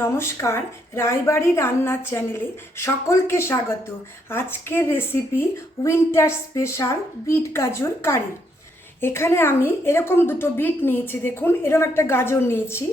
নমস্কার, রায়বাড়ি রান্না চ্যানেলে সকলকে স্বাগত। আজকের রেসিপি উইন্টার স্পেশাল বিট গাজর কারি। এখানে আমি এরকম দুটো বিট নিয়েছি, দেখুন, এরকম একটা গাজর নিয়েছি,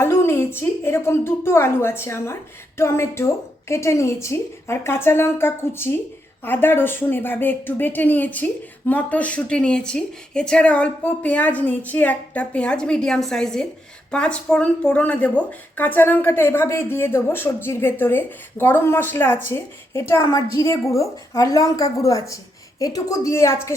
আলু নিয়েছি, এরকম দুটো আলু আছে আমার, টমেটো কেটে নিয়েছি, আর কাঁচা লঙ্কা কুচি আদা, রসুন এভাবে একটু বেটে নিয়েছি, মটরশুঁটি নিয়েছি। এছাড়া অল্প পেঁয়াজ নিয়েছি, একটা পেঁয়াজ মিডিয়াম সাইজের। পাঁচ ফোড়ন ফোড়নে দেবো। কাঁচা লঙ্কাটা এভাবেই দিয়ে দেবো সবজির ভেতরে। গরম মশলা আছে, এটা আমার জিরে গুঁড়ো আর লঙ্কা গুঁড়ো আছে। এটুকু দিয়ে আজকে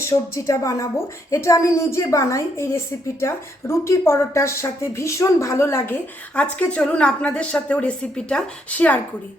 সবজিটা বানাবো। এটা আমি নিজে বানাই এই রেসিপিটা। রুটি পরোটার সাথে ভীষণ ভালো লাগে। আজকে চলুন আপনাদের সাথেও রেসিপিটা শেয়ার করি।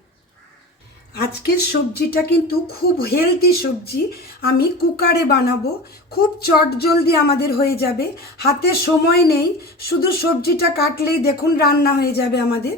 আজকের সবজিটা কিন্তু খুব হেলদি সবজি। আমি কুকারে বানাবো। খুব চট জলদি আমাদের হয়ে যাবে। হাতে সময় নেই। শুধু সবজিটা কাটলেই দেখুন রান্না হয়ে যাবে আমাদের।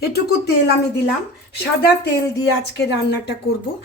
এটুকু তেল আমি দিলাম। সাদা তেল দিয়ে আজকে রান্নাটা করব।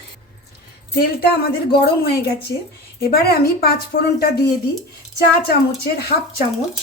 তেলটা আমাদের গরম হয়ে গেছে। এবারে আমি পাঁচ ফোড়নটা দিয়ে দিই। চা চামচের হাফ চামচ।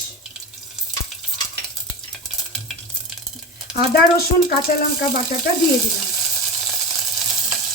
আদা, রসুন, কাঁচা লঙ্কা বাটাটা দিয়ে দিলাম।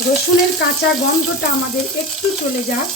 রসুনের কাঁচা গন্ধটা আমাদের একটু চলে যাক।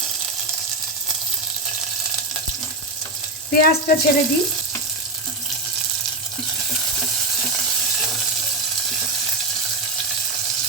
পেঁয়াজটা ছেড়ে দিই।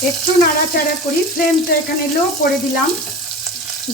একটু নাড়াচাড়া করি, ফ্লেমটা এখানে লো করে দিলাম।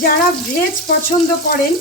যারা ভেজ পছন্দ করেন,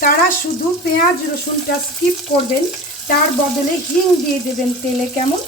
তারা শুধু পেঁয়াজ রসুনটা স্কিপ করবেন, তার বদলে হিং দিয়ে দেবেন তেলে। কেমন?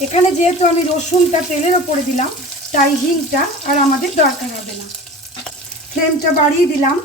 এখানে যেহেতু আমি রসুনটা তেলের ওপরে দিলাম তাই হিংটা আর আমাদের দরকার হবে না। ফ্লেমটা বাড়িয়ে দিলাম।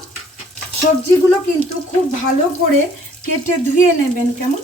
সবজিগুলো কিন্তু খুব ভালো করে কেটে ধুয়ে নেবেন কেমন?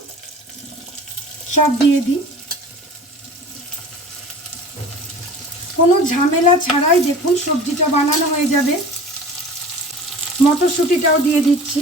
সব দিয়ে দিই। কোনো ঝামেলা ছাড়াই দেখুন সবজিটা বানানো হয়ে যাবে। মটরশুঁটিটাও দিয়ে দিচ্ছি।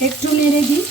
একটু নেড়ে দিই।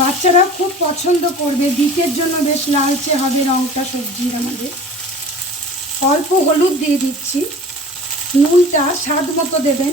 বাচ্চারা খুব পছন্দ করবে। বিটের জন্য বেশ লালচে হবে রঙটা সবজির আমাদের অল্প হলুদ দিয়ে দিচ্ছি। নুনটা স্বাদ মতো দেবেন।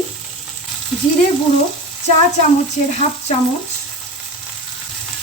জিরে গুঁড়ো, চা চামচের হাফ চামচ।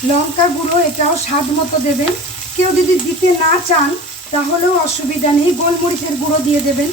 লঙ্কা গুঁড়ো, এটাও স্বাদ মতো দেবেন। কেউ যদি দিতে না চান, তাহলেও অসুবিধা নেই। গোলমরিচের গুঁড়ো দিয়ে দেবেন।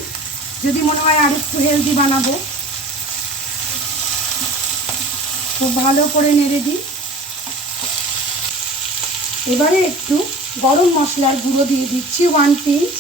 যদি মনে হয় আর একটু হেলদি বানাবো। খুব ভালো করে নেড়ে দিই। এবারে একটু গরম মশলার গুঁড়ো দিয়ে দিচ্ছি ওয়ান পিঞ্চ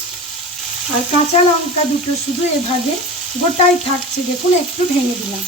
আর কাঁচা লঙ্কা দুটো শুধু এভাবে গোটাই থাকছে। দেখুন, একটু ভেঙে দিলাম।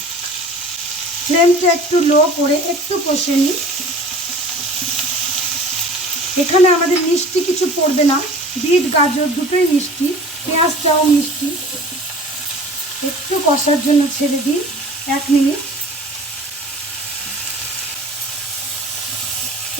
ফ্লেমটা একটু লো করে একটু কষে নিই। এখানে আমাদের মিষ্টি কিছু পড়বে না। বিট, গাজর দুটোই মিষ্টি, পেঁয়াজটাও মিষ্টি। একটু কষার জন্য ছেড়ে দিই, এক মিনিট।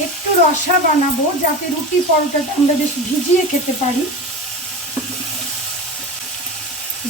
একটু রসা বানাবো, যাতে রুটি পরোটাটা আমরা বেশ ভিজিয়ে খেতে পারি।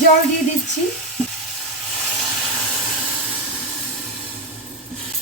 জল দিয়ে দিচ্ছি।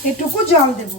এটুকু জল দেব।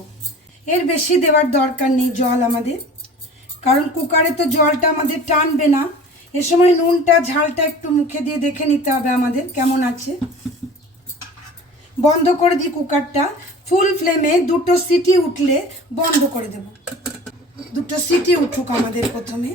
এর বেশি দেওয়ার দরকার নেই জল আমাদের। কারণ কুকারে তো জলটা আমাদের টানবে না। এ সময় নুনটা, ঝালটা একটু মুখে দিয়ে দেখে নিতে হবে আমাদের, কেমন আছে। বন্ধ করে দিই কুকারটা। ফুল ফ্লেমে দুটো সিটি উঠলে বন্ধ করে দেব। দুটো সিটি উঠুক আমাদের প্রথমে।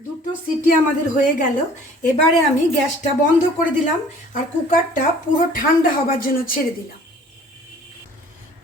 দুটো সিটি আমাদের হয়ে গেল। এবারে আমি গ্যাসটা বন্ধ করে দিলাম আর কুকারটা পুরো ঠান্ডা হবার জন্য ছেড়ে দিলাম।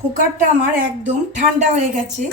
কুকারটা আমার একদম ঠান্ডা হয়ে গেছে।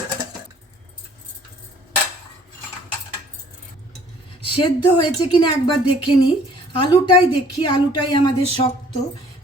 সেদ্ধ হয়েছে কিনা একবার দেখে নিই আলুটাই দেখি, আলুটাই আমাদের শক্ত।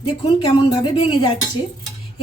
দেখুন কেমনভাবে ভেঙে যাচ্ছে।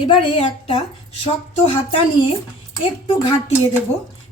এবারে একটা শক্ত হাতা নিয়ে একটু ঘাঁটিয়ে দেব,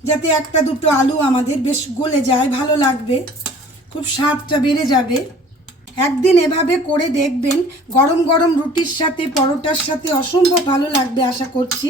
যাতে একটা দুটো আলু আমাদের বেশ গলে যায়, ভালো লাগবে। খুব স্বাদটা বেড়ে যাবে। একদিন এভাবে করে দেখবেন গরম গরম রুটির সাথে, পরোটার সাথে অসম্ভব ভালো লাগবে আশা করছি।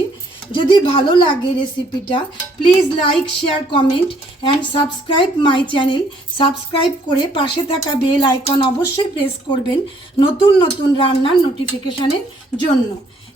যদি ভালো লাগে রেসিপিটা please like share comment and subscribe my channel subscribe করে পাশে থাকা বেল আইকন অবশ্যই প্রেস করবেন নতুন নতুন রান্নার নোটিফিকেশানের জন্য।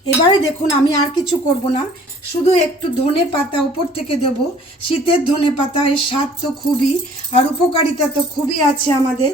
এবারে দেখুন, আমি আর কিছু করব না। শুধু একটু ধনে পাতা উপর থেকে দেব। শীতের ধনে পাতা এর স্বাদ তো খুবই, আর উপকারিতা তো খুবই আছে আমাদের।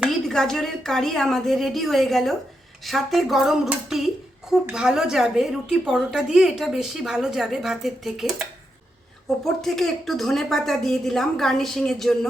বিট গাজরের কারি আমাদের রেডি হয়ে গেল। সাথে গরম রুটি, খুব ভালো যাবে। রুটি পরোটা দিয়ে এটা বেশি ভালো যাবে ভাতের থেকে। ওপর থেকে একটু ধনে পাতা দিয়ে দিলাম গার্নিশিংয়ের জন্য।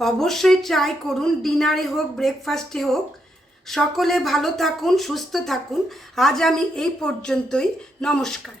অবশ্যই ট্রাই করুন ডিনারে হোক ব্রেকফাস্টে হোক। সকলে ভালো থাকুন, সুস্থ থাকুন। আজ আমি এই পর্যন্তই। নমস্কার।